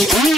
Ooh.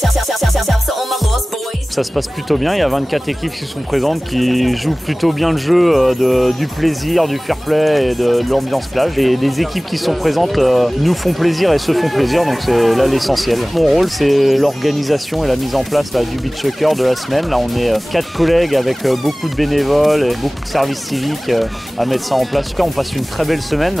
Ça se passe plutôt bien, il y a 24 équipes qui sont présentes, qui jouent plutôt bien le jeu euh, du plaisir, du fair play et de, l'ambiance plage. Et les équipes qui sont présentes euh, nous font plaisir et se font plaisir, donc c'est là l'essentiel. Mon rôle c'est l'organisation et la mise en place du beach soccer de la semaine. Là on est euh, quatre collègues avec beaucoup de bénévoles et beaucoup de services civiques à mettre ça en place. En tout cas on passe une très belle semaine.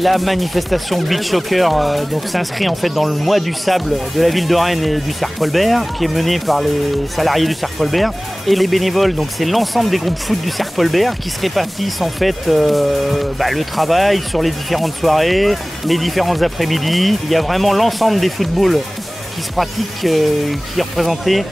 La manifestation Beach Soccer euh, donc s'inscrit en fait dans le mois du sable de la ville de Rennes et du Cercle Colbert, qui est mené par les salariés du Cercle Colbert et les bénévoles. Donc c'est l'ensemble des groupes foot du Cercle Colbert qui se répartissent en fait euh, bah, le travail sur les différentes soirées, les différents après-midi. Il y a vraiment l'ensemble des footballs qui se pratiquent, euh, qui est représenté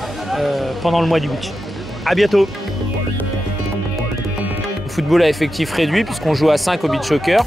pendant le mois du beach. À bientôt. Football à effectif réduit puisqu'on joue à 5 au beach soccer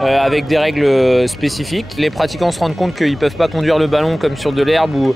euh, avec des règles spécifiques. Les pratiquants se rendent compte qu'ils ne peuvent pas conduire le ballon comme sur de l'herbe ou,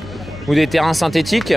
des terrains synthétiques.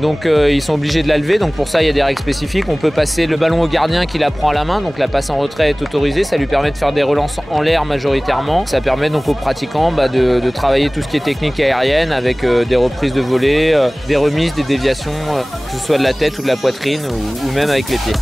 Donc euh, ils sont obligés de la lever, donc pour ça il y a des règles spécifiques. On peut passer le ballon au gardien qui la prend à la main, donc la passe en retrait est autorisée. Ça lui permet de faire des relances en l'air majoritairement. Ça permet donc aux pratiquants bah, de, travailler tout ce qui est technique aérienne avec euh, des reprises de volée, euh, des remises, des déviations, euh, que ce soit de la tête ou de la poitrine ou même avec les pieds.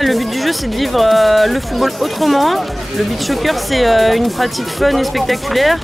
Le but du jeu, c'est de vivre euh, le football autrement. Le beach soccer, c'est euh, une pratique fun et spectaculaire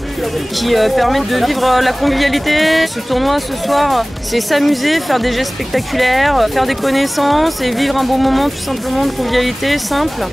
qui euh, permet de vivre la convivialité. Ce tournoi ce soir, c'est s'amuser, faire des gestes spectaculaires, faire des connaissances et vivre un bon moment tout simplement de convivialité simple.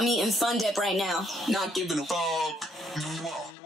I'm eating Fun Dip right now. Not giving a fuck.